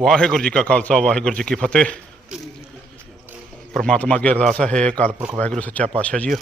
ਵਾਹਿਗੁਰੂ ਜੀ ਕਾ ਖਾਲਸਾ ਵਾਹਿਗੁਰੂ ਜੀ ਕੀ ਫਤਿਹ। ਪਰਮਾਤਮਾ ਅੱਗੇ ਅਰਦਾਸ ਹੈ ਅਕਾਲ ਪੁਰਖ ਵਾਹਿਗੁਰੂ ਸੱਚਾ ਪਾਤਸ਼ਾਹ ਜੀ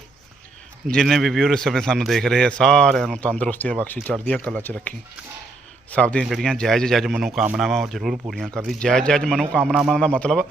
ਜਿੰਨੇ ਵੀ ਵੀਰ ਇਸ ਸਮੇਂ ਸਾਨੂੰ ਦੇਖ ਰਹੇ ਆ ਸਾਰਿਆਂ ਨੂੰ ਤੰਦਰੁਸਤੀਆਂ ਬਖਸ਼ੀ ਚੜ੍ਹਦੀਆਂ ਕਲਾ 'ਚ ਰੱਖੀ। ਸਭ ਦੀਆਂ ਜਿਹੜੀਆਂ ਜਾਇਜ਼ ਜਾਇਜ਼ ਮਨੋਕਾਮਨਾਵਾਂ ਉਹ ਜ਼ਰੂਰ ਪੂਰੀਆਂ ਕਰਦੀ ਜਾਇਜ਼ ਜਾਇਜ਼ ਮਨੋਕਾਮਨਾਵਾਂ ਦਾ ਮਤਲਬ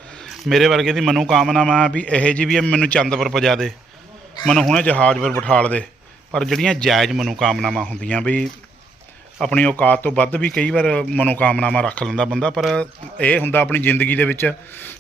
ਮੇਰੇ ਵਰਗੇ ਦੀ ਮਨੋਕਾਮਨਾਵਾਂ ਵੀ ਇਹੋ ਜੀ ਵੀ ਆ, ਮੈਨੂੰ ਚੰਦ ਪਰ ਪਜਾ ਦੇ ਮੈਨੂੰ ਹੁਣੇ ਜਹਾਜ਼ ਪਰ ਬਿਠਾਲ ਦੇ। ਪਰ ਜਿਹੜੀਆਂ ਜਾਇਜ਼ ਮਨੋਕਾਮਨਾਵਾਂ ਹੁੰਦੀਆਂ ਵੀ ਆਪਣੀ ਔਕਾਤ ਤੋਂ ਵੱਧ ਵੀ ਕਈ ਵਾਰ ਮਨੋਕਾਮਨਾਵਾਂ ਰੱਖ ਲੈਂਦਾ ਬੰਦਾ, ਪਰ ਇਹ ਹੁੰਦਾ ਆਪਣੀ ਜ਼ਿੰਦਗੀ ਦੇ ਵਿੱਚ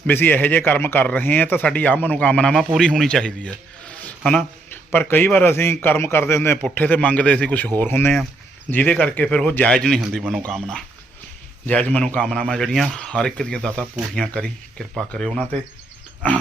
ਵੀ ਅਸੀਂ ਇਹੋ ਜਿਹੇ ਕਰਮ ਕਰ ਰਹੇ ਹਾਂ ਤਾਂ ਸਾਡੀ ਆਹ ਮਨੋਕਾਮਨਾਵਾਂ ਪੂਰੀ ਹੋਣੀ ਚਾਹੀਦੀ ਹੈ, ਹਨਾ? ਪਰ ਕਈ ਵਾਰ ਅਸੀਂ ਕਰਮ ਕਰਦੇ ਹੁੰਦੇ ਹਾਂ, ਪੁੱਠੇ ਤੇ ਮੰਗਦੇ ਅਸੀਂ ਕੁਝ ਹੋਰ ਹੁੰਦੇ ਆ ਜਿਹਦੇ ਕਰਕੇ ਫਿਰ ਉਹ ਜਾਇਜ਼ ਨਹੀਂ ਹੁੰਦੀ ਮਨੋਕਾਮਨਾ। ਜਾਇਜ਼ ਮਨੋਕਾਮਨਾਵਾਂ ਜਿਹੜੀਆਂ ਹਰ ਇੱਕ ਦੀਆਂ ਦਾਤਾ ਪੂਰੀਆਂ ਕਰੀ, ਕਿਰਪਾ ਕਰੇ ਉਹਨਾਂ ਤੇ।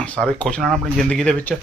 ਸਾਰੇ ਖੁਸ਼ ਰਹਿਣਾ ਆਪਣੀ ਜ਼ਿੰਦਗੀ ਦੇ ਵਿੱਚ।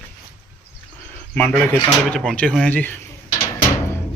ਮੰਡਲੇ ਖੇਤਾਂ ਦੇ ਵਿੱਚ ਪਹੁੰਚੇ ਹੋਏ ਆ ਜੀ।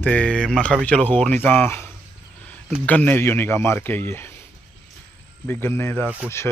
ਤੇ ਮੈਂ ਕਿਹਾ ਵੀ ਚਲੋ ਹੋਰ ਨਹੀਂ ਤਾਂ ਗੰਨੇ ਦੀ ਨਿਗਾਹ ਮਾਰ ਕੇ ਆਈਏ। ਵੀ ਗੰਨੇ ਦਾ ਕੁਛ,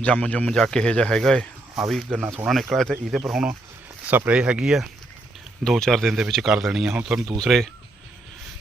ਜੰਮ ਜੁਮ ਜਾ ਕੇ ਜਿਹਾ ਹੈਗਾ ਏ। ਆ ਵੀ ਗੰਨਾ ਸੋਹਣਾ ਨਿਕਲਿਆ ਤੇ ਇਹਦੇ ਪਰ ਹੁਣ ਸਪਰੇਅ ਹੈਗੀ ਆ। ਦੋ ਚਾਰ ਦਿਨ ਦੇ ਵਿੱਚ ਕਰ ਦੇਣੀ ਆ। ਹੁਣ ਤੁਹਾਨੂੰ ਦੂਸਰੇ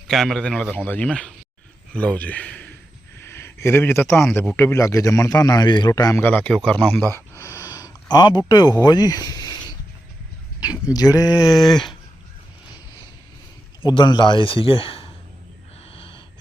ਕੈਮਰੇ ਦੇ ਨਾਲ ਦਿਖਾਉਂਦਾ ਜੀ ਮੈਂ। ਲਓ ਜੀ। ਇਹਦੇ ਵਿੱਚ ਤਾਂ ਧਾਨ ਦੇ ਬੂਟੇ ਵੀ ਲੱਗੇ ਜੰਮਣ। ਧਾਨਾਂ ਨੇ ਵੇਖ ਲਓ ਟਾਈਮ ਗਾ ਲਾ ਕੇ ਉਹ ਕਰਨਾ ਹੁੰਦਾ। ਆਹ ਬੂਟੇ ਉਹ ਆ ਜੀ, ਜਿਹੜੇ ਉਦੋਂ ਲਾਏ ਸੀਗੇ।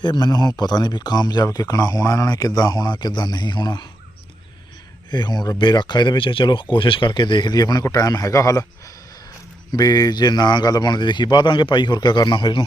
ਇਹ ਮੈਨੂੰ ਹੁਣ ਪਤਾ ਨਹੀਂ ਵੀ ਕਾਮਯਾਬ ਕਿੱਕਣਾ ਹੋਣਾ, ਇਹਨਾਂ ਨੇ ਕਿੱਦਾਂ ਹੋਣਾ, ਕਿੱਦਾਂ ਨਹੀਂ ਹੋਣਾ। ਇਹ ਹੁਣ ਰੱਬੇ ਰੱਖਾ ਇਹਦੇ ਵਿੱਚ, ਚਲੋ ਕੋਸ਼ਿਸ਼ ਕਰਕੇ ਦੇਖ ਲਈਏ, ਆਪਣੇ ਕੋਲ ਟਾਈਮ ਹੈਗਾ ਹੱਲ। ਵੀ ਜੇ ਨਾ ਗੱਲ ਬਣਦੀ ਦੇਖੀ ਬਾਦਾਂਗੇ ਭਾਈ, ਹੋਰ ਕੀ ਕਰਨਾ ਫਿਰ ਇਹਨੂੰ।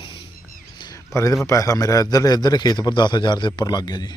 ਪਰ ਇਹਦੇ 'ਤੇ ਪੈਸਾ ਮੇਰਾ ਇੱਧਰ ਇੱਧਰ ਖੇਤ ਪਰ 10000 ਦੇ ਉੱਪਰ ਲੱਗ ਗਿਆ ਜੀ,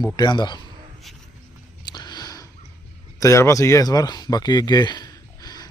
ਬੂਟਿਆਂ ਦਾ। ਤਜਰਬਾ ਸਹੀ ਹੈ ਇਸ ਵਾਰ, ਬਾਕੀ ਅੱਗੇ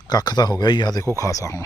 ਕੱਖ ਤਾਂ ਹੋ ਗਿਆ ਹੀ ਆ, ਦੇਖੋ ਖਾਸਾ ਹੁਣ।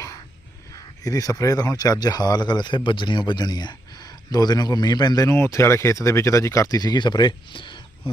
ਇਹਦੀ ਸਪਰੇਅ ਤਾਂ ਹੁਣ ਚੱਜ ਹਾਲ ਗੱਲ ਇੱਥੇ ਵੱਜਣੀ ਓ ਵੱਜਣੀ ਹੈ। ਦੋ ਦਿਨ ਕੋ ਮੀਂਹ ਪੈਂਦੇ ਨੂੰ, ਉੱਥੇ ਵਾਲੇ ਖੇਤ ਦੇ ਵਿੱਚ ਤਾਂ ਜੀ ਕਰਤੀ ਸੀਗੀ ਸਪਰੇਅ।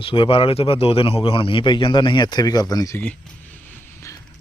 ਸੂਏਪਾਰ ਵਾਲੇ ਤੋਂ ਬਾਅਦ ਦੋ ਦਿਨ ਹੋ ਗਏ ਹੁਣ ਮੀਂਹ ਪਈ ਜਾਂਦਾ, ਨਹੀਂ ਇੱਥੇ ਵੀ ਕਰ ਦੇਣੀ ਸੀਗੀ।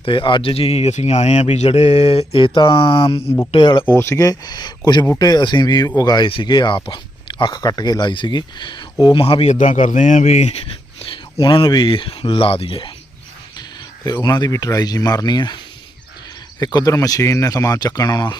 ਤੇ ਅੱਜ ਜੀ ਅਸੀਂ ਆਏ ਆ ਵੀ ਜਿਹੜੇ ਇਹ ਤਾਂ ਬੂਟੇ ਵਾਲੇ, ਉਹ ਸੀਗੇ ਕੁਝ ਬੂਟੇ ਅਸੀਂ ਵੀ ਉਗਾਏ ਸੀਗੇ ਆਪ, ਅੱਖ ਕੱਟ ਕੇ ਲਾਈ ਸੀਗੀ। ਉਹ ਮਹਾ ਵੀ ਇਦਾਂ ਕਰਦੇ ਆ ਵੀ ਉਹਨਾਂ ਨੂੰ ਵੀ ਲਾ ਦਈਏ। ਤੇ ਉਹਨਾਂ ਦੀ ਵੀ ਟਰਾਈ ਜੀ ਮਾਰਨੀ ਹੈ। ਇੱਕ ਉਧਰ ਮਸ਼ੀਨ ਨੇ ਸਮਾਨ ਚੱਕਣ ਆਉਣਾ,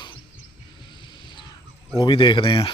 ਉਹ ਵੀ ਦੇਖਦੇ ਆ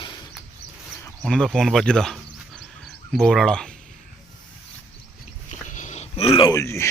ਉਹਨਾਂ ਦਾ ਫੋਨ ਵੱਜਦਾ ਬੋਰ ਵਾਲਾ। ਲਓ ਜੀ।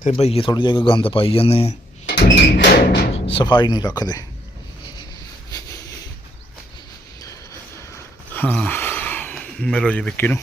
ਤੇ ਭਈਏ ਥੋੜੀ ਜਿਹੀ ਗੰਦ ਪਾਈ ਜਾਂਦੇ ਆ। ਸਫ਼ਾਈ ਨਹੀਂ ਰੱਖਦੇ। ਹਾਂ ਮਿਲੋ ਜੀ ਵਿੱਕੀ ਨੂੰ।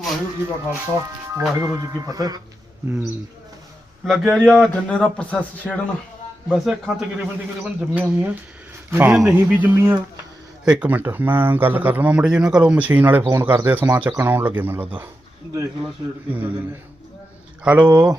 ਵਾਹਿਗੁਰੂ ਜੀ ਦਾ ਖਾਲਸਾ ਵਾਹਿਗੁਰੂ ਜੀ ਕੀ ਫਤਿਹ। ਹੂੰ। ਲੱਗਿਆ ਜੀ ਆ ਗੰਨੇ ਦਾ ਪ੍ਰੋਸੈਸ ਛੇੜਨ। ਵੈਸੇ ਅੱਖਾਂ ਤਕਰੀਬਨ ਤਕਰੀਬਨ ਜੰਮੀਆਂ ਹੋਈਆਂ। ਜਿਹੜੀਆਂ। ਨਹੀਂ ਵੀ ਜੰਮੀਆਂ। ਇੱਕ ਮਿੰਟ ਮੈਂ ਗੱਲ ਕਰ ਲਵਾਂ ਮੁੰਡੇ ਜੀ ਉਹਨਾਂ ਕੋਲੋਂ ਮਸ਼ੀਨ ਵਾਲੇ ਫੋਨ ਕਰਦੇ ਆ ਸਮਾਨ ਚੱਕਣ ਆਉਣ ਲੱਗੇ ਮੈਨੂੰ ਲੱਗਦਾ। ਦੇਖ ਲਾ ਛੇੜ ਕੇ ਕਹਿੰਦੇ ਹੈਲੋ।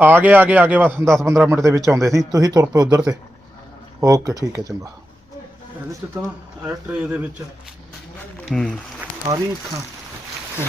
ਆ ਗਏ ਆ ਗਏ ਆ ਗਏ ਬਸ 10-15 ਮਿੰਟ ਦੇ ਵਿੱਚ ਆਉਂਦੇ ਸੀ। ਤੁਸੀਂ ਤੁਰ ਪਏ ਉਧਰ ਤੇ। ਓਕੇ ਠੀਕ ਹੈ ਚੰਗਾ। ਇਹਦੇ ਚ ਤਾਂ ਇਹ ਟਰੇ ਦੇ ਵਿੱਚ ਹੂੰ। ਸਾਰੀਆਂ ਅੱਖਾਂ।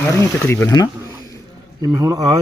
ਸਾਰੀਆਂ ਤਕਰੀਬਨ ਹਨਾ ਜਿਵੇਂ ਹੁਣ ਆ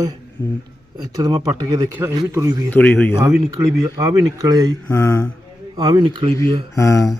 ਹੂੰ। ਇੱਥੇ ਤਾਂ ਮੈਂ ਪੱਟ ਕੇ ਦੇਖਿਆ ਇਹ ਵੀ ਤੁਰੀ ਵੀ ਹੈ। ਤੁਰੀ ਹੋਈ ਆ ਹੈ ਵੀ ਨਿਕਲੀ ਵੀ ਆ ਆ ਵੀ ਨਿਕਲਿਆ ਜੀ। ਹਾਂ। ਆ ਵੀ ਨਿਕਲੀ ਵੀ ਹੈ। ਹਾਂ।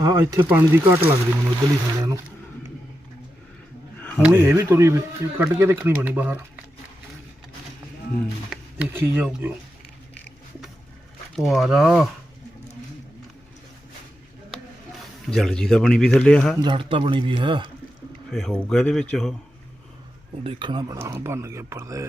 ਆ ਇੱਥੇ ਪਾਣੀ ਦੀ ਘਾਟ ਲੱਗਦੀ ਮੈਨੂੰ ਇਧਰਲੀ ਸਾਰਿਆਂ ਨੂੰ। ਹੁਣ ਇਹ ਵੀ ਤੁਰੀ ਵੀ ਇਹ ਕੱਢ ਕੇ ਦੇਖਣੀ ਬਣੀ ਬਾਹਰ। ਹੂੰ। ਦੇਖੀ ਜਾਊਗੀ ਉਹ। ਆ ਜਾ। ਜਲ ਜੀ ਤਾਂ ਬਣੀ ਵੀ ਥੱਲੇ ਆਹ ਜੜ ਤਾਂ ਬਣੀ ਵੀ ਹੈ। ਫੇ ਹੋਊਗਾ ਇਹਦੇ ਵਿੱਚ ਉਹ। ਉਹ ਦੇਖਣਾ ਬਣਾ ਬਣ ਗਿਆ ਉੱਪਰ ਦੇ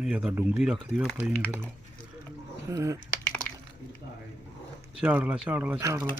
ਇਹ ਤਾਂ ਡੂੰਗੀ ਰੱਖਦੀ ਪਾਪਾ ਜੀ ਨੇ ਫਿਰ ਉਹ। ਝਾੜ ਲੈ ਝਾੜ ਲੈ ਝਾੜ ਲੈ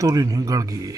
ਤੁਰੀ ਨਹੀਂ ਗਲ ਗਈ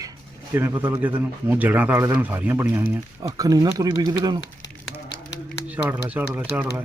ਕਿਵੇਂ ਪਤਾ ਲੱਗਿਆ ਤੈਨੂੰ? ਉਹ ਜੜਾਂ ਤਾਂ ਵਾਲੇ ਤੈਨੂੰ ਸਾਰੀਆਂ ਬਣੀਆਂ ਹੋਈਆਂ। ਅੱਖ ਨਹੀਂ ਨਾ ਤੁਰੀ ਵੀ ਕਿਤੇ ਨੂੰ ਝਾੜ ਲੈ ਝਾੜ ਲੈ ਝਾੜ ਲੈ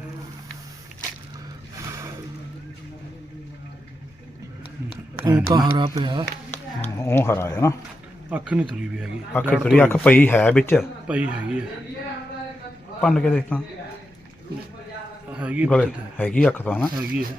ਉਹ ਤਾਂ ਹਰਾ ਪਿਆ। ਉਹ ਹਰਾ ਹੈ ਨਾ। ਅੱਖ ਨਹੀਂ ਤੁਰੀ ਵੀ ਹੈਗੀ। ਅੱਖ ਜੜ ਤੇਰੀ ਅੱਖ ਪਈ ਹੈ ਵਿੱਚ? ਪਈ ਹੈਗੀ ਹੈ। ਭੰਨ ਕੇ ਦੇਖਾਂ। ਹੈਗੀ ਗਲੇ। ਹੈਗੀ ਅੱਖ ਤਾਂ ਨਾ ਹੈਗੀ ਹੈ।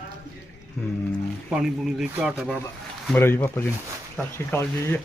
ਹੂੰ। ਪਾਣੀ ਪੂਣੀ ਦੀ ਘਾਟ ਹੈ ਬਾਬਾ। ਮੇਰਾ ਜੀ ਪਾਪਾ ਜੀ ਨੂੰ। ਸਤਿ ਸ਼੍ਰੀ ਅਕਾਲ ਜੀ।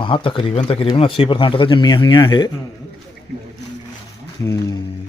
ਮਹਾ ਤਕਰੀਬਨ ਤਕਰੀਬਨ 80% ਤਾਂ ਜੰਮੀਆਂ ਹੋਈਆਂ ਇਹ। ਹੂੰ।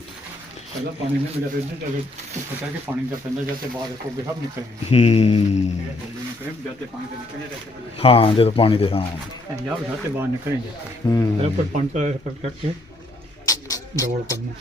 ਪਹਿਲਾਂ ਪਾਣੀ ਨੇ ਮੇਰਾ ਇੱਧਰ ਚੱਲੇ ਉੱਪਰ ਕੇ ਪਾਣੀ ਦਾ ਪੈਂਦਾ ਜਦ ਤੇ ਬਾਹਰ ਦੇਖੋ ਸਭ ਨਿਕਲੇ ਹੂੰ। ਨਿਕਲੇ ਜਦ ਤੇ ਪਾਣੀ ਦੇ ਨਿਕਲੇ ਜਾਂਦੇ ਹਾਂ ਜਦੋਂ ਪਾਣੀ ਦੇ ਹਾਂ। ਯਾਰ ਜਦ ਤੇ ਬਾਹਰ ਨਿਕਲੇ ਜਾਂਦੇ ਹੂੰ। ਫਿਰ ਉੱਪਰ ਪਾਣੀ ਦਾ ਕਰਕੇ ਡਬਲ ਕਰਨਾ।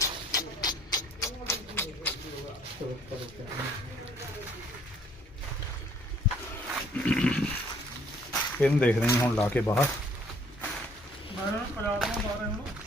ਇਹਨੂੰ ਦੇਖਦੇ ਹਾਂ ਹੁਣ ਲਾ ਕੇ ਬਾਹਰ।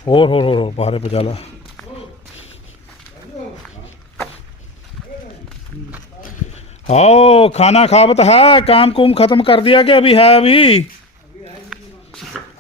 ਹੋਰ ਹੋਰ ਹੋਰ ਹੋਰ, ਬਾਹਰੇ ਪਜਾ ਲਾ। आओ खाना खावत है काम कुम खत्म कर दिया कि अभी है अभी?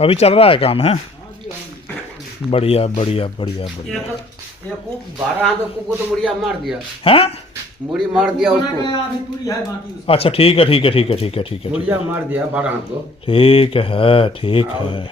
अभी चल रहा है काम है? बढ़िया बढ़िया बढ़िया बढ़िया। ये कुक बारह हाथ कुक को तो मुड़िया मार दिया। हैं? मुड़ी मार दिया उसको। है अच्छा ठीक है ठीक है ठीक है ठीक है ठीक है ठीक मुड़िया है। मार दिया बारह हाथ को। ठीक है ठीक है।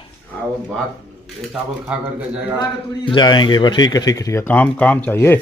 चावल खा करके जाएगा। जाएँगे बस ठीक है ठीक है ठीक है। काम काम चाहिए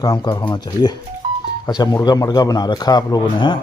काम कर होना चाहिए। अच्छा मुर्गा मुर्गा बना रखा आप लोगों ने हैं?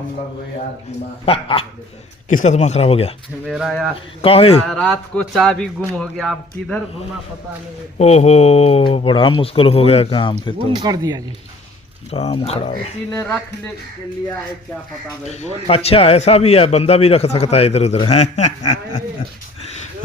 किसका दिमाग खराब हो गया? मेरा यार काहे रात को चाबी गुम हो गया अब किधर घुमा पता नहीं। ओहो बड़ा मुश्किल हो गया काम फिर तो। कर दिया जी। काम खराब। किसी ने रख ले के लिया है क्या पता भाई बोल। अच्छा ऐसा भी है बंदा भी रख सकता है इधर उधर जो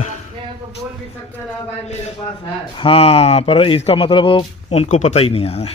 रखे बोल भी सकते ना भाई मेरे पास है? हाँ पर इसका मतलब उनको पता ही नहीं है।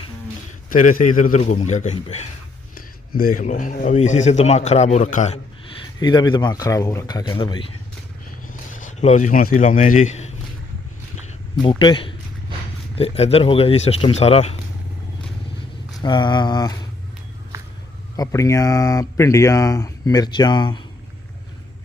तेरे से इधर उधर घूम गया कहीं पे देख लो अभी इसी से दिमाग ਖਰਾਬ ਹੋ ਰੱਖਾ ਹੈ ਇਹਦਾ ਵੀ ਦਿਮਾਗ ਖਰਾਬ ਹੋ ਰੱਖਾ ਕਹਿੰਦਾ ਬਾਈ ਲਓ ਜੀ ਹੁਣ ਅਸੀਂ ਲਾਉਂਦੇ ਹਾਂ ਜੀ ਬੂਟੇ ਤੇ ਇੱਧਰ ਹੋ ਗਿਆ ਜੀ ਸਿਸਟਮ ਸਾਰਾ ਆ ਆਪਣੀਆਂ ਭਿੰਡੀਆਂ ਮਿਰਚਾਂ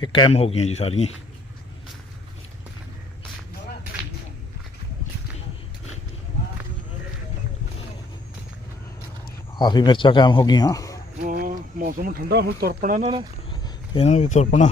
ਇਹ ਕੈਮ ਹੋ ਗਈਆਂ ਜੀ ਸਾਰੀਆਂ ਕਾਫੀ ਮਿਰਚਾਂ ਕੈਮ ਹੋ ਗਈਆਂ। ਮੌਸਮ ਠੰਡਾ ਹੁਣ ਤੁਰ ਪਣਾ ਇਹਨਾਂ ਨੇ। ਇਹਨਾਂ ਨੂੰ ਵੀ ਤੁਰਪਣਾ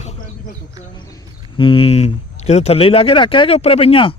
ਹੂੰ ਕਿਤੇ ਥੱਲੇ ਹੀ ਲਾ ਕੇ ਰੱਖਿਆ ਕਿ ਉੱਪਰੇ ਪਈਆਂ?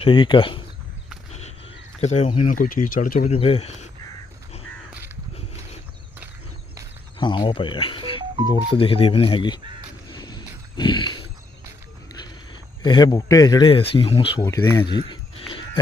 ਠੀਕ ਹੈ। ਕਿਤੇ ਉਹੀ ਨਾ ਕੋਈ ਚੀਜ਼ ਚੜ ਚੜ ਜਵੇ। ਹਾਂ ਉਹ ਪਏ ਆ। ਦੂਰ ਤੋਂ ਦਿਖਦੀ ਵੀ ਨਹੀਂ ਹੈਗੀ। ਇਹ ਬੂਟੇ ਜਿਹੜੇ ਅਸੀਂ ਹੁਣ ਸੋਚਦੇ ਹਾਂ ਜੀ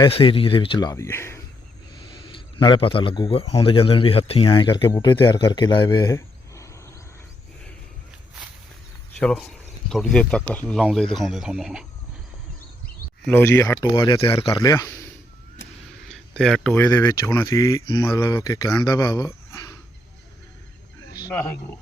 ਇਸ ਏਰੀਏ ਦੇ ਵਿੱਚ ਲਾ ਦਈਏ। ਨਾਲੇ ਪਤਾ ਲੱਗੂਗਾ। ਆਉਂਦੇ ਜਾਂਦੇ ਨੂੰ ਵੀ ਹੱਥੀਂ ਐਂ ਕਰਕੇ ਬੂਟੇ ਤਿਆਰ ਕਰਕੇ ਲਾਏ ਵੇ ਇਹ। ਚਲੋ ਥੋੜੀ ਦੇਰ ਤੱਕ ਲਾਉਂਦੇ ਦਿਖਾਉਂਦੇ ਤੁਹਾਨੂੰ ਹੁਣ। ਲਓ ਜੀ, ਆਹ ਟੋਆ ਜਿਹਾ ਤਿਆਰ ਕਰ ਲਿਆ। ਤੇ ਇਹ ਟੋਏ ਦੇ ਵਿੱਚ ਹੁਣ ਅਸੀਂ ਮਤਲਬ ਕਿ ਕਹਿਣ ਦਾ ਭਾਵ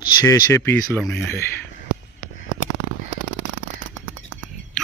6-6 ਪੀਸ ਲਾਉਣੇ ਆ ਇਹ।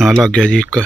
ਆ ਲੱਗ ਗਿਆ ਜੀ ਇੱਕ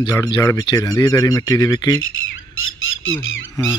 ਜੜ ਜੜ ਵਿੱਚੇ ਰਹਿੰਦੀ ਹੈ ਤੇਰੀ ਮਿੱਟੀ ਦੀ ਵਿੱਕੀ। ਹਾਂ।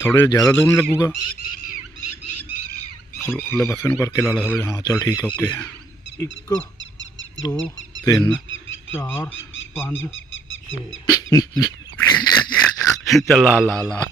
ਥੋੜੇ ਜ਼ਿਆਦਾ ਦੂਰ ਨਹੀਂ ਲੱਗੂਗਾ? ਉਰਲੇ ਪਾਸੇ ਨੂੰ ਕਰਕੇ ਲਾ ਲਾ ਥੋੜਾ ਹਾਂ ਚਲ ਠੀਕ ਹੈ ਓਕੇ। 1 2 ਤਿੰਨ। 4 5 6 ਚੱਲ ਲਾ ਲਾ ਲਾ।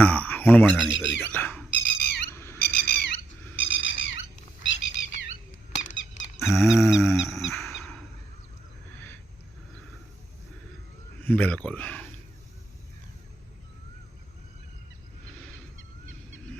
ਹਾਂ ਹੁਣ ਬਣ ਜਾਣੀ ਤੇਰੀ ਗੱਲ। ਹਾਂ ਬਿਲਕੁਲ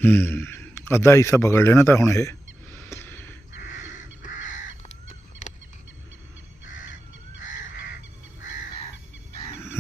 ਹੂੰ ਅੱਧਾ ਹਿੱਸਾ ਬਗੜ ਲੈਣਾ ਤਾਂ ਹੁਣ ਇਹ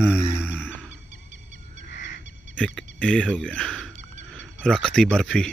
ਹਾਂ ਇੱਕ ਇਹ ਹੋ ਗਿਆ ਰੱਖਤੀ ਬਰਫੀ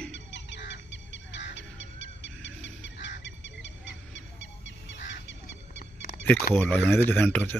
ਇੱਕ ਹੋਰ ਲਾ ਜਾਣਾ ਇਹਦੇ ਸੈਂਟਰ ਚ।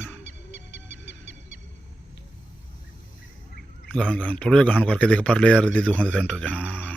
ਗਾਹਾਂ ਗਾਹਾਂ ਥੋੜਾ ਜਿਹਾ ਗਾਹਾਂ ਕਰਕੇ ਦੇਖ ਪਰ ਲੈ ਯਾਰ ਦੇ ਦੋਹਾਂ ਦੇ ਸੈਂਟਰ ਚ, ਹਾਂ।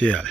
ਚੱਲ।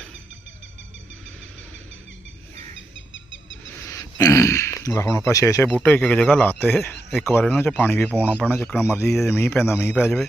ਲਾ ਹੁਣ ਆਪਾਂ ਛੇ ਛੇ ਬੂਟੇ ਇੱਕ ਇੱਕ ਜਗ੍ਹਾ ਲਾਤੇ ਇਹ। ਇੱਕ ਵਾਰ ਇਹਨਾਂ 'ਚ ਪਾਣੀ ਵੀ ਪਾਉਣਾ ਪੈਣਾ, ਜਿੱਕਣਾ ਮਰਜ਼ੀ ਜੇ ਮੀਂਹ ਪੈਂਦਾ, ਮੀਂਹ ਪੈ ਜਾਵੇ।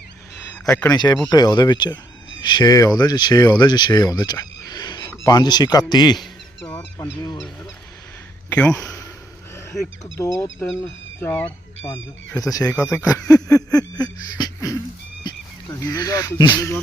ਇੱਕਣੀ ਛੇ ਬੂਟੇ ਆ ਉਹਦੇ ਵਿੱਚ। ਛੇ ਉਹਦੇ 'ਚ, ਛੇ ਉਹਦੇ 'ਚ, ਛੇ ਉਹਦੇ 'ਚ। ਪੰਜ, ਛੇ, ਇਕੱਤੀ। 4 5 ਹੋਏ ਯਾਰ। ਕਿਉਂ? 1 2 3 4 5 ਫਿਰ ਤਾਂ ਛੇ ਕਾਤੇ ਕਹੀਂ ਵਜਾ ਤੇ ਚਲੇ ਜਾਣ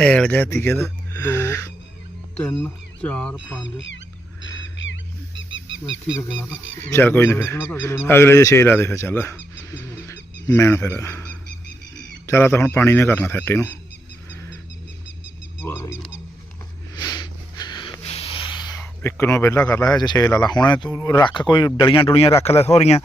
ਐਲ ਜਾਤੀ ਕਹਿੰਦਾ। 2 3 4 5 ਇੱਥੇ ਹੀ ਲੱਗਣਾ ਤਾਂ। ਚੱਲ ਕੋਈ ਨੀ ਫਿਰ। ਅਗਲੇ ਨੂੰ। ਜੇ ਛੇ ਲਾ ਦੇ ਫਿਰ ਚੱਲ। ਮੈਨ ਫਿਰ ਚੱਲ ਤਾਂ ਹੁਣ ਪਾਣੀ ਨੇ ਕਰਨਾ ਸੈੱਟ ਇਹਨੂੰ ਵਾਹਿਗੁਰੂ। ਇੱਕ ਨੂੰ ਵਿਹਲਾ ਕਰ ਲੈ ਜੇ ਛੇ ਲਾ ਲਾ। ਹੁਣ ਤੂੰ ਰੱਖ ਕੋਈ ਡਲੀਆਂ ਡੁਲੀਆਂ ਰੱਖ ਲੈ ਸੋਰੀਆਂ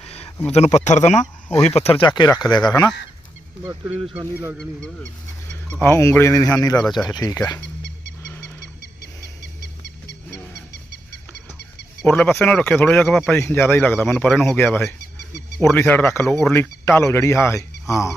ਤੈਨੂੰ ਪੱਥਰ ਦਵਾਂ ਉਹੀ ਪੱਥਰ ਚੱਕ ਕੇ ਰੱਖ ਲਿਆ ਕਰ ਹਨਾ? ਬਾਟੜੀ ਨਿਸ਼ਾਨੀ ਲੱਗ ਜਣੀ ਆ ਉਂਗਲੀਆਂ ਦੀ ਨਿਸ਼ਾਨੀ ਲਾ ਲਾ ਚਾਹੇ ਠੀਕ ਹੈ। ਉਰਲੇ ਪਾਸੇ ਨੂੰ ਰੱਖਿਓ ਥੋੜਾ ਜਿਹਾ ਕਿ ਪਾਪਾ ਜੀ ਜ਼ਿਆਦਾ ਹੀ ਲੱਗਦਾ ਮੈਨੂੰ ਪਰੇ ਨੂੰ ਹੋ ਗਿਆ ਵਾ ਇਹ। ਉਰਲੀ ਸਾਈਡ ਰੱਖ ਲਓ ਉਰਲੀ ਢਾਲੋ ਜਿਹੜੀ ਹਾਂ ਇਹ ਹਾਂ।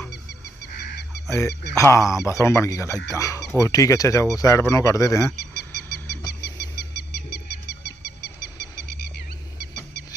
ਇਹ ਹਾਂ ਬਸ ਹੁਣ ਬਣ ਗਈ ਗੱਲ ਇਦਾਂ ਉਹ ਠੀਕ ਹੈ ਅੱਛਾ ਅੱਛਾ ਉਹ ਸਾਈਡ ਪਰ ਨੂੰ ਕੱਢ ਦੇ ਤੇ ਹਾਂ।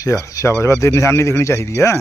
ਸ਼ਾ ਸ਼ਾਬਾਸ਼, ਬਸ ਦੀ ਨਿਸ਼ਾਨੀ ਦਿਖਣੀ ਚਾਹੀਦੀ ਹੈ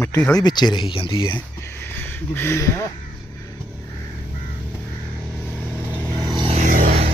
ਮਿੱਟੀ ਸਾਲੀ ਵਿੱਚੇ ਰਹੀ ਜਾਂਦੀ ਹੈ। ਗੁੱਡੀ ਆ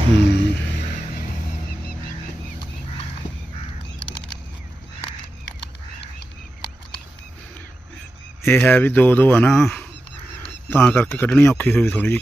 ਹੂੰ ਇਹ ਹੈ ਵੀ ਦੋ ਦੋ ਆ ਨਾ ਤਾਂ ਕਰਕੇ ਕੱਢਣੀ ਔਖੀ ਹੋਈ ਥੋੜੀ ਜਿਹੀ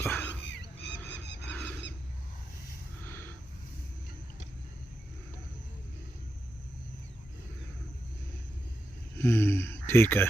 ਹੂੰ ਠੀਕ ਹੈ।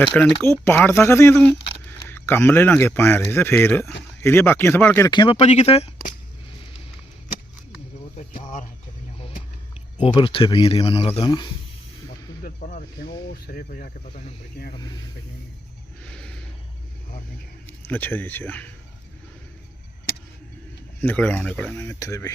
ਐਕੜਾ ਨਿਕ ਉਹ ਪਾੜਦਾ ਕਦੇ ਤੂੰ? ਕੰਮ ਲੈ ਲਾਂਗੇ ਆਪਾਂ ਯਾਰ ਇਹ ਤੇ ਫੇਰ। ਇਹਦੀਆਂ ਬਾਕੀਆਂ ਸੰਭਾਲ ਕੇ ਰੱਖੀਆਂ ਪਾਪਾ ਜੀ ਕਿਤੇ? ਉਹ ਤਾਂ ਚਾਰ ਹੱਥ ਪਈਆਂ ਉਹ ਫਿਰ ਉੱਥੇ ਪਈਆਂ ਦੀ ਮੈਨੂੰ ਲੱਗਦਾ ਨਾ। ਬਾਕੀ ਉਧਰ ਪਰਾਂ ਰੱਖੇ ਉਹ ਸਿਰੇ ਪੇ ਜਾ ਕੇ ਪਤਾ ਨਹੀਂ ਬਰਕੀਆਂ ਕਮੀਆਂ ਪਈਆਂ ਨੇ। ਅੱਛਾ ਜੀ, ਅੱਛਾ। ਨਿਕਲੇ ਆਉਣਾ ਨਿਕਲੇ ਨਾ ਇੱਥੇ ਦੇ ਵੀ।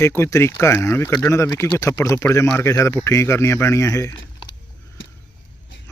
ਇਹ ਕੋਈ ਤਰੀਕਾ ਹੈ ਨਾ ਵੀ ਕੱਢਣ ਦਾ, ਵੀ ਕਿ ਕੋਈ ਥੱਪੜ ਥੁੱਪੜ ਜੇ ਮਾਰ ਕੇ ਸ਼ਾਇਦ ਪੁੱਠੀਆਂ ਹੀ ਕਰਨੀਆਂ ਪੈਣੀਆਂ ਇਹ।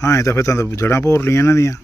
ਹਾਂ, ਇਹ ਤਾਂ ਫਿਰ ਤਾਂ ਜੜਾਂ ਭੋਰ ਲੀਆਂ ਇਹਨਾਂ ਦੀਆਂ।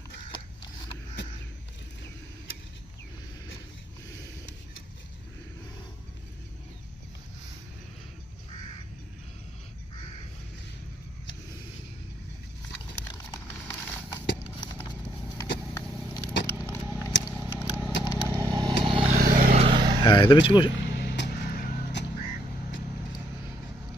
ਵਿੱਚ ਕੁਝ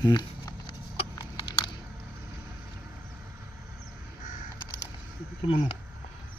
ਹੂੰ ਤੇ ਮੈਨੂੰ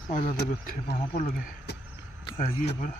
ਆ ਜਾਂਦਾ ਵੀ ਉੱਥੇ ਪਾਉਣਾ ਭੁੱਲ ਗਏ ਹੈਗੀ ਪਰ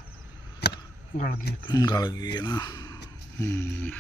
ਗਲ ਗਈ ਗਲ ਗਈ ਹੈ ਨਾ ਹੂੰ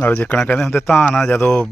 ਨਾਲ ਜਿੱਕਣਾ ਕਹਿੰਦੇ ਹੁੰਦੇ ਧਾਨ ਆ ਜਦੋਂ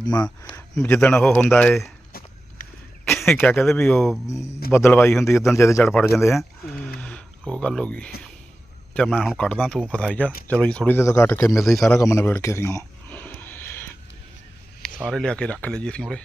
ਜਿੱਦਣ ਉਹ ਹੁੰਦਾ ਏ ਕਿਆ ਕਹਿੰਦੇ ਵੀ ਉਹ ਬੱਦਲਵਾਈ ਹੁੰਦੀ ਉਦੋਂ ਜਦੇ ਜੜ ਫੜ ਜਾਂਦੇ ਹੈ। ਉਹ ਗੱਲ ਹੋ ਗਈ। ਤੇ ਮੈਂ ਹੁਣ ਕੱਢਦਾ ਤੂੰ ਫਸਾਈ ਜਾ। ਚਲੋ ਜੀ ਥੋੜੀ ਦੇਰ ਤੱਕ ਕੱਟ ਕੇ ਮਿਲਦੇ ਹੀ ਸਾਰਾ ਕੰਮ ਨਿਬੇੜ ਕੇ ਅਸੀਂ ਹੁਣ। ਸਾਰੇ ਲਿਆ ਕੇ ਰੱਖ ਲਏ ਜੀ ਅਸੀਂ ਉਰੇ।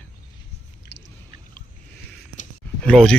ਲਓ ਜੀ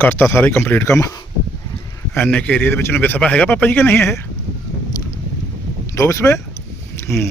ਕਰਤਾ ਸਾਰੇ ਕੰਪਲੀਟ ਕੰਮ। ਐਨੇ ਕੇ ਏਰੀਆ ਦੇ ਵਿੱਚ ਨੂੰ ਵਿਸਬਾ ਹੈਗਾ ਪਾਪਾ ਜੀ ਕਿ ਨਹੀਂ ਇਹ? ਦੋ ਵਿਸਬੇ ਹੂੰ?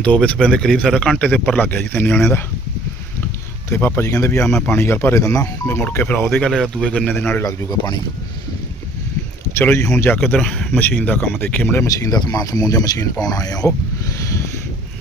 ਦੋ ਵਿਸਬਿਆਂ ਦੇ ਕਰੀਬ ਸਾਡਾ ਘੰਟੇ ਦੇ ਉੱਪਰ ਲੱਗ ਗਿਆ ਜੀ ਤਿੰਨ ਜਣੇ ਦਾ। ਤੇ ਪਾਪਾ ਜੀ ਕਹਿੰਦੇ ਵੀ ਆ ਮੈਂ ਪਾਣੀ ਗੱਲ ਭਰੇ ਦਿੰਦਾ, ਵੀ ਮੁੜ ਕੇ ਫਿਰ ਉਹਦੇ ਗੱਲ, ਦੂਏ ਗੰਨੇ ਦੇ ਨਾਲੇ ਲੱਗ ਜਾਊਗਾ ਪਾਣੀ। ਚਲੋ ਜੀ, ਹੁਣ ਜਾ ਕੇ ਉਧਰ ਮਸ਼ੀਨ ਦਾ ਕੰਮ ਦੇਖੀਏ ਮੜੇ ਮਸ਼ੀਨ ਦਾ ਸਮਾਨ ਸਮੂਨ ਜਾਂ ਮਸ਼ੀਨ ਪਾਉਣ ਆਏ ਆ ਉਹ।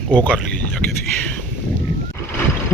ਉਹ ਕਰ ਲਈਏ ਜੀ ਜਾ ਕੇ ਅਸੀਂ।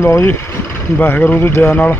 ਲਓ ਜੀ, ਵਾਹਿਗੁਰੂ ਦੀ ਦਇਆ ਨਾਲ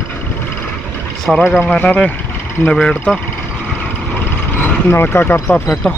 ਸਾਰਾ ਕੰਮ ਇਹਨਾਂ ਨੇ ਨਿਬੇੜਤਾ, ਨਲਕਾ ਕਰਤਾ ਫਿੱਟ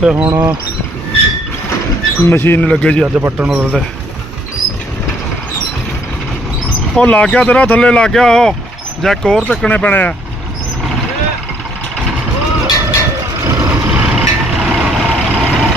ਤੇ ਹੁਣ ਮਸ਼ੀਨ ਲੱਗੇ ਜੀ ਅੱਜ ਬਟਨ ਉਹਦੇ ਤੇ। ਉਹ ਲੱਗ ਗਿਆ ਤੇਰਾ, ਥੱਲੇ ਲੱਗ ਗਿਆ ਉਹ, ਜੈਕ ਹੋਰ ਚੱਕਣੇ ਪੈਣੇ ਆ।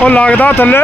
ਉਹ ਲੱਗਦਾ ਥੱਲੇ।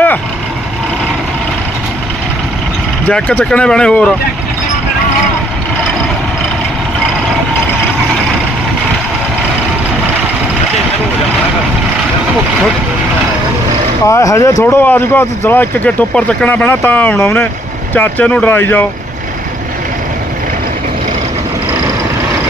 ਜੈਕ ਚੱਕਣੇ ਪੈਣੇ ਹੋਰ। ਆ ਹਜੇ ਥੋੜੋ ਆ ਜੂਗਾ ਜਰਾ ਇੱਕ ਗਿੱਟ ਉੱਪਰ ਚੱਕਣਾ ਪੈਣਾ, ਤਾਂ ਆਉਣਾ ਉਹਨੇ। ਚਾਚੇ ਨੂੰ ਡਰਾਈ ਜਾਓ।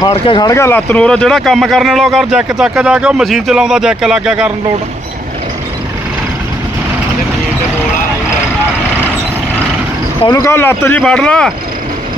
ਫੜ ਕੇ ਖੜ ਗਿਆ ਲੱਤ ਨੂੰ, ਉਹ ਜਿਹੜਾ ਕੰਮ ਕਰਨ ਵਾਲਾ ਉਹ ਕਰ, ਜੈਕ ਚੱਕ ਜਾ ਕੇ ਉਹ ਮਸ਼ੀਨ ਚਲਾਉਂਦਾ, ਜੈਕ ਲੱਗ ਕਰਨ ਲੋਡ। ਉਹਨੂੰ ਕਹੋ, ਲੱਤ ਜੀ ਫੜ ਲਾ।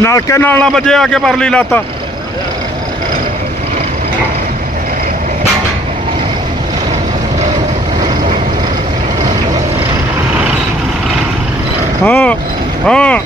ਨਲਕੇ ਨਾਲ ਨਾ ਵੱਜੇ ਆ ਕੇ ਪਰਲੀ ਲੱਤ। ਹਾਂ ਹਾਂ।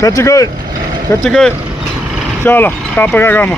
खिंच ਗਏ खिंच गए ਚੱਲ, ਟੱਪ ਗਿਆ ਕੰਮ।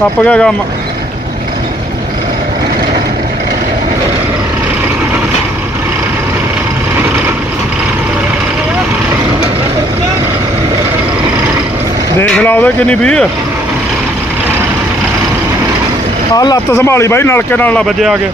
ਟੱਪ ਗਿਆ ਕੰਮ। ਦੇਖ ਲਾ ਉਹਦੇ ਕਿੰਨੀ ਵੀ ਆ ਲੱਤ ਸੰਭਾਲੀ ਬਾਈ, ਨਲਕੇ ਨਾਲ ਨਾ ਵੱਜਿਆ ਆ ਕੇ।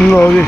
ਲੋ ਜੀ।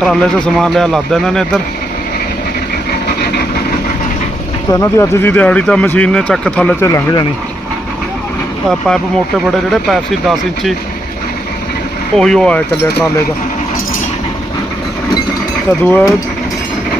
ਟਰਾਲੇ 'ਚ ਸਮਾਨ ਲਿਆ, ਲੱਦ ਇਹਨਾਂ ਨੇ ਇੱਧਰ। ਤਾਂ ਇਹਨਾਂ ਦੀ ਅੱਜ ਦੀ ਦਿਹਾੜੀ ਤਾਂ ਮਸ਼ੀਨ ਨੇ ਚੱਕ ਥੱਲੇ 'ਚ ਲੰਘ ਜਾਣੀ। ਆ ਪਾਈਪ ਮੋਟੇ ਬੜੇ, ਜਿਹੜੇ ਪਾਈਪ ਸੀ 10 ਇੰਚੀ, ਉਹੀ ਉਹ ਆਇਆ ਇਕੱਲੇ ਟਰਾਲੇ ਦਾ ਤਾਂ ਦੂਆ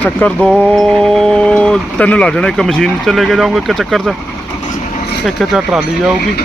ਚੱਕਰ ਦੋ, ਤਿੰਨ ਲੱਗ ਜਾਣੇ, ਇੱਕ ਮਸ਼ੀਨ 'ਚ ਲੈ ਕੇ ਜਾਊਂਗੇ, ਇੱਕ ਚੱਕਰ 'ਚ। ਇੱਕ 'ਚ ਟਰਾਲੀ ਜਾਊਗੀ।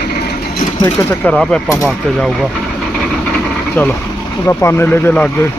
ਇੱਕ ਚੱਕਰ ਆ ਪੈਪਾਂ ਵਾਸਤੇ ਜਾਊਗਾ। ਚਲੋ, ਉਹਦਾ ਪਾਨੇ ਲੈ ਕੇ ਲੱਗ ਗਏ।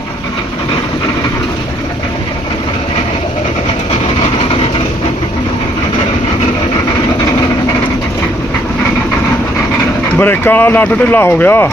ਬ੍ਰੇਕਾਂ ਵਾਲਾ ਲੱਟ ਢਿੱਲਾ ਹੋ ਗਿਆ।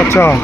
ਅੱਛਾ।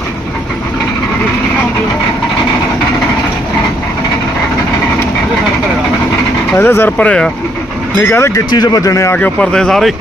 ਇਹਦੇ ਸਿਰ ਪਰੇ ਆ। ਨਹੀਂ ਕਹਿੰਦੇ ਗਿੱਚੀ 'ਚ ਵੱਜਣੇ ਆ ਕੇ ਉੱਪਰ ਦੇ ਸਾਰੇ।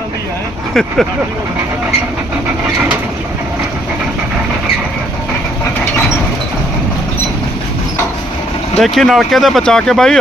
ਦੇਖੀ ਨਲਕੇ ਤੇ ਬਚਾ ਕੇ ਬਾਈ।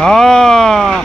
ਹਾਂ।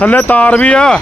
ਥੱਲੇ ਤਾਰ ਵੀ ਆ।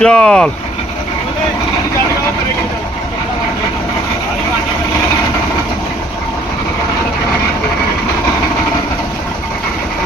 ਚੱਲ।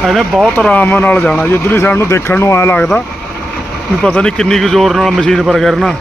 ਇਹਨੇ ਬਹੁਤ ਆਰਾਮ ਨਾਲ ਜਾਣਾ ਜੀ। ਉਧਰਲੀ ਸਾਈਡ ਨੂੰ ਦੇਖਣ ਨੂੰ ਐ ਲੱਗਦਾ ਵੀ ਪਤਾ ਨਹੀਂ ਕਿੰਨੀ ਕੁ ਜ਼ੋਰ ਨਾਲ ਮਸ਼ੀਨ ਪਰ ਗਿਰਨਾ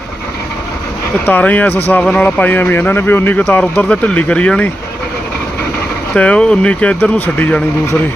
ਤੇ ਤਾਰਾਂ ਹੀ ਇਸ ਹਿਸਾਬ ਨਾਲ ਪਾਈਆਂ ਵੀ ਇਹਨਾਂ ਨੇ ਵੀ ਉਨੀ ਕੁ ਤਾਰ ਉਧਰ ਤੇ ਢਿੱਲੀ ਕਰੀ ਜਾਣੀ ਤੇ ਉਹ ਉਨੀ ਕੁ ਇੱਧਰ ਨੂੰ ਛੱਡੀ ਜਾਣੀ ਦੂਸਰੀ।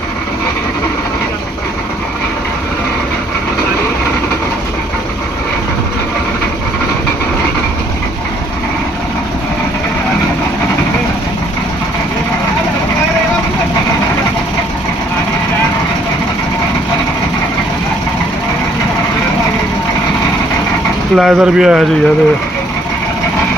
ਲੈਦਰ ਵੀ ਆਇਆ ਜੀ ਇਹਦੇ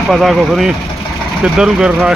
ਪਤਾ ਕੁਛ ਨਹੀਂ ਕਿੱਧਰ ਨੂੰ ਗਿਰਨਾ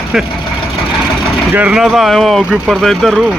ਗਿਰਨਾ ਤਾਂ ਆਇਓ ਆਉਗੀ ਉੱਪਰ ਤੇ ਇੱਧਰ ਨੂੰ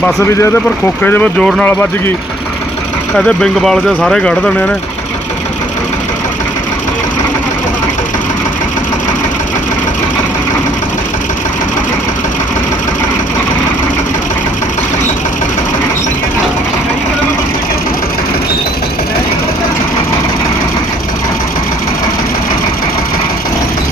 ਬੱਸ ਵੀ ਜੇ ਇਹਦੇ ਪਰ ਖੋਖੇ ਜੇ ਜ਼ੋਰ ਨਾਲ ਵੱਜ ਗਈ, ਇਹਦੇ ਬਿੰਗ ਬਾਲ ਜੇ ਸਾਰੇ ਕੱਢ ਦੇਣੇ ਨੇ।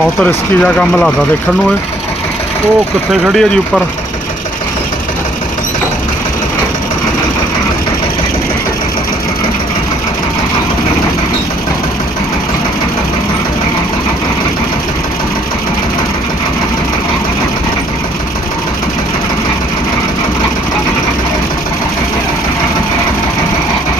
ਬਹੁਤ ਰਿਸਕੀ ਜਿਹਾ ਕੰਮ ਲੱਗਦਾ ਦੇਖਣ ਨੂੰ ਇਹ। ਉਹ ਕਿੱਥੇ ਖੜੀ ਹੈ ਜੀ ਉੱਪਰ?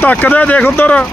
ਧੱਕਦੇ ਦੇਖ ਉਧਰ।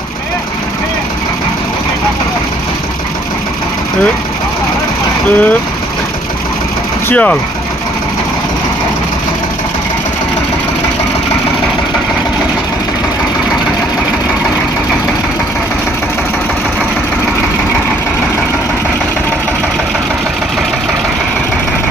ਚੱਲ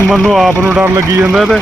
ਮੈਨੂੰ ਆਪ ਨੂੰ ਡਰ ਲੱਗੀ ਜਾਂਦਾ ਇਹਦੇ।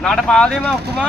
ਨੜ ਪਾ ਦੇ ਮੈਂ ਹੁਕਮਾ।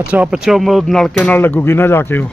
ਅੱਛਾ ਪਿੱਛੇ ਨਲਕੇ ਨਾਲ ਲੱਗੂਗੀ ਨਾ ਜਾ ਕੇ ਉਹ।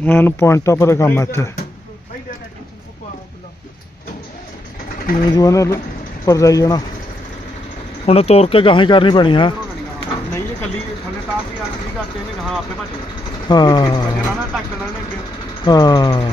ਮੈਨੂੰ ਪੁਆਇੰਟਾਂ ਪਰ ਕੰਮ ਹੈ ਇੱਥੇ। ਨਾ ਉੱਪਰ ਜਾਈ ਜਾਣਾ। ਹੁਣ ਤੋਰ ਕੇ ਗਾਹਾਂ ਹੀ ਕਰਨੀ ਪੈਣੀ ਹੈ ਨਹੀਂ ਇਹ ਕੱਲੀ ਥੱਲੇ ਤਾਰ ਦੀ ਆਂਟੀ ਕਰਤੇ ਨੇ ਕਹਾ ਆਪੇ ਭੱਜ ਹਾਂ। ਹਾਂ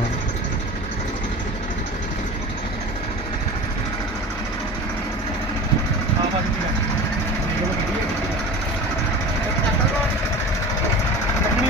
ਆ ਬਸ ਠੀਕ ਹੈ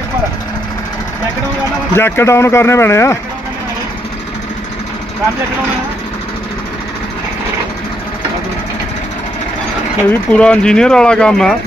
ਪਰ ਜੈਕਟ ਜੈਕਟ ਡਾਊਨ ਕਰਨੇ ਪੈਣੇ ਆ। ਇਹ ਵੀ ਪੂਰਾ ਇੰਜੀਨੀਅਰ ਵਾਲਾ ਕੰਮ ਆ।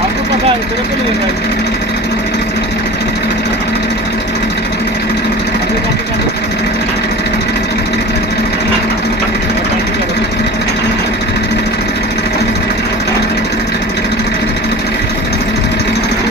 ਆਪਕੋ ਪਤਾ ਹੈ ਤੇਰੇ ਕੋਲ ਹੀ ਹੈ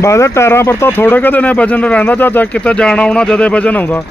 ਬਾਦਾ ਟਾਇਰਾਂ ਪਰ ਤਾਂ ਥੋੜੇ ਕਦੇ ਨੇ ਵਜਨ ਰਹਿੰਦਾ, ਜਦ ਕਿਤੇ ਜਾਣਾ ਆਉਣਾ, ਜਦੇ ਵਜਨ ਆਉਂਦਾ।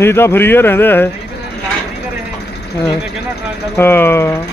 ਨਹੀਂ ਤਾਂ ਫਰੀ ਹੀ ਰਹਿੰਦੇ ਆ ਇਹ। ਹਾਂ।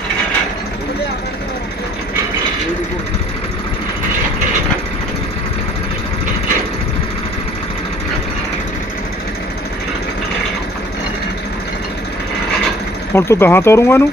ਹੁਣ ਤੂੰ ਕਹਾਂ ਤੋਰੂਗਾ ਇਹਨੂੰ?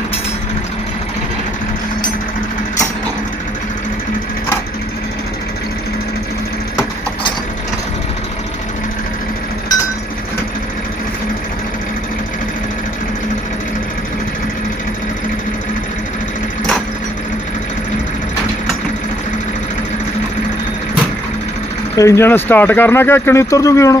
ਇੰਜਨ ਸਟਾਰਟ ਕਰਨਾ ਕਿ ਇੱਕ ਨਹੀਂ ਉਤਰ ਜੂਗੀ ਹੁਣ?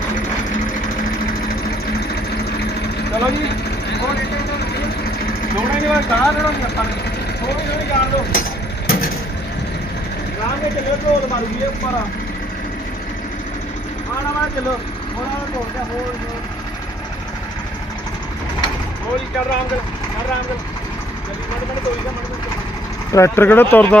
ਟਰੈਕਟਰ ਕਿਹੜਾ ਤੁਰਦਾ?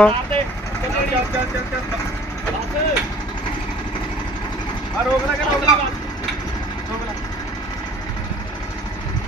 ਆ ਰੋਕ ਲੈ ਕੇ ਰੋਕ ਲੈ।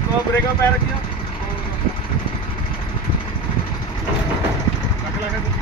ਕੋ ਬ੍ਰੇਕਾਂ ਪੈ ਰੱਖਿਓ। ਲੱਗ ਲੱਗ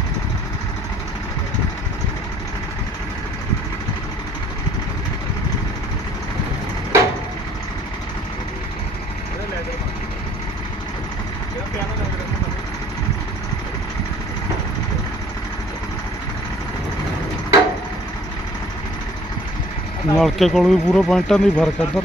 ਨਲਕੇ ਕੋਲ ਵੀ ਪੂਰੇ ਪੁਆਇੰਟਾਂ ਦੀ ਫ਼ਰਕ ਇੱਧਰ।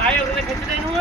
ਆਏ ਉਹਨੇ ਖਿੱਚਦੇ ਨੂੰ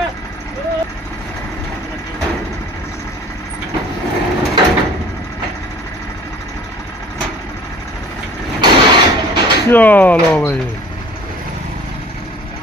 ਚਲੋ ਬਈ।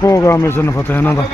ਹੋ ਗਿਆ ਮਿਸ਼ਨ ਫਤਿਹ ਇਹਨਾਂ ਦਾ।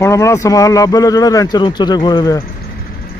ਹੁਣ ਆਪਣਾ ਸਮਾਨ ਲੱਭ ਲਓ ਜਿਹੜੇ ਰੈਂਚਰ ਉੱਚੇ ਤੇ ਖੋਏ ਹੋਇਆ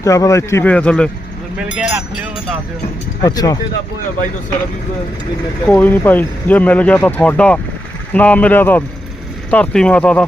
ਕਿਆ ਪਤਾ ਇੱਥੇ ਹੀ ਪਿਆ ਥੱਲੇ। ਮਿਲ ਗਿਆ ਰੱਖ ਲਿਓ ਬਤਾ ਦਿਓ। ਅੱਛਾ। ਕਿੱਥੇ ਦੱਬ ਹੋਇਆ ਬਾਈ ਦੱਸੋ ਰਵੀ ਵੀ ਮਿਲ ਗਿਆ। ਕੋਈ ਨਹੀਂ ਭਾਈ ਜੇ ਮਿਲ ਗਿਆ ਤਾਂ ਤੁਹਾਡਾ ਨਾ ਮਿਲਿਆ ਤਾਂ ਧਰਤੀ ਮਾਤਾ ਦਾ।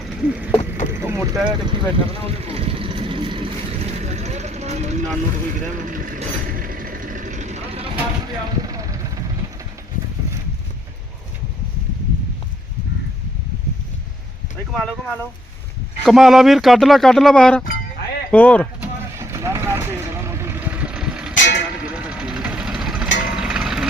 ਉਹ ਮੁੰਡਾ ਟਿੱਕੀ ਬੈਠਾ ਨਾ ਉਹਦੇ ਕੋਲ। ਨਾਨੂ ਨੂੰ ਕੋਈ ਕਿਹਾ ਕਮਾ ਲਓ ਕਮਾਲਾ ਵੀਰ ਕੱਢ ਲੈ ਕੱਢ ਲੈ ਬਾਹਰ। ਹੋਰ।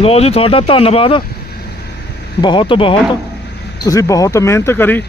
ਲੋ ਜੀ ਤੁਹਾਡਾ ਧੰਨਵਾਦ। ਬਹੁਤ ਬਹੁਤ। ਤੁਸੀਂ ਬਹੁਤ ਮਿਹਨਤ ਕਰੀ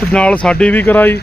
ਤੇ ਨਾਲ ਸਾਡੀ ਵੀ ਕਰਾਈ।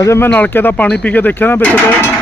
ਅਜੇ ਮੈਂ ਨਲਕੇ ਦਾ ਪਾਣੀ ਪੀ ਕੇ ਦੇਖਿਆ ਨਾ ਵਿੱਚ ਤੇ।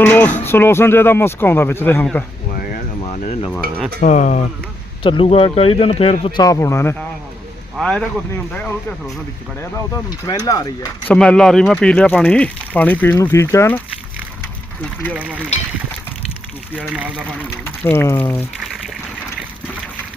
ਸਲੋ ਸਲੋਸਨ ਜੇ ਦਾ ਮੁਸਕ ਆਉਂਦਾ ਵਿੱਚ ਤੇ ਹਮਕਾ। ਉਹ ਆਇਆ ਸਮਾਨ ਨੇ ਨਵਾਂ ਹਾਂ। ਚੱਲੂਗਾ ਕਈ ਦਿਨ ਫੇਰ ਸਾਫ਼ ਹੋਣਾ ਹਾਂ ਆਏ ਤਾਂ ਕੁਝ ਨਹੀਂ ਹੁੰਦਾ ਹੈਗਾ, ਉਹ ਕਿਸ ਰੋਜ਼ ਵਿੱਚ ਖੜਿਆ ਦਾ ਉਹ ਤਾਂ ਸਮੈਲ ਆ ਰਹੀ ਹੈ। ਸਮੈਲ ਆ ਰਹੀ ਮੈਂ ਪੀ ਲਿਆ ਪਾਣੀ। ਪਾਣੀ ਪੀਣ ਨੂੰ ਠੀਕ ਹੈ ਨਾ? ਟੂਟੀ ਵਾਲਾ ਪਾਣੀ ਟੂਟੀ ਵਾਲੇ ਨਾਲ ਦਾ ਪਾਣੀ ਹਾਂ।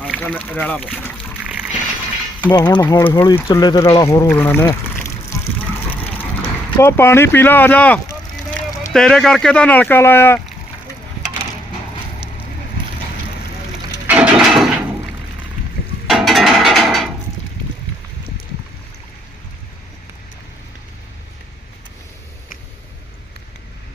ਆ ਕੰਨ ਰੈਲਾ ਬਾ ਹੁਣ ਹੌਲੀ ਹੌਲੀ ਚੱਲੇ ਤੇ ਰਲਾ ਹੋਰ ਹੋ ਜਾਣਾ ਨੇ ਉਹ ਪਾਣੀ ਪੀ ਲਾ ਆ ਜਾ। ਤੇਰੇ ਕਰਕੇ ਤਾਂ ਨਲਕਾ ਲਾਇਆ।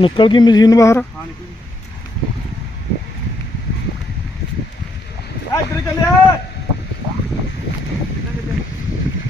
ਨਿਕਲ ਗਈ ਮਸ਼ੀਨ ਬਾਹਰ। ਹਾਂ ਨਿਕਲ ਆ ਇੱਧਰ ਚੱਲਿਆ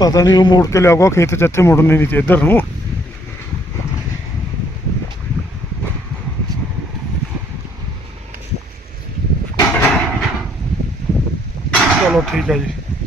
ਪਤਾ ਨਹੀਂ ਉਹ ਮੋੜ ਕੇ ਲਿਆਊਗਾ ਖੇਤ ਚ ਇੱਥੇ ਮੁੜਨੀ ਨਹੀਂ ਸੀ ਇੱਧਰ ਨੂੰ।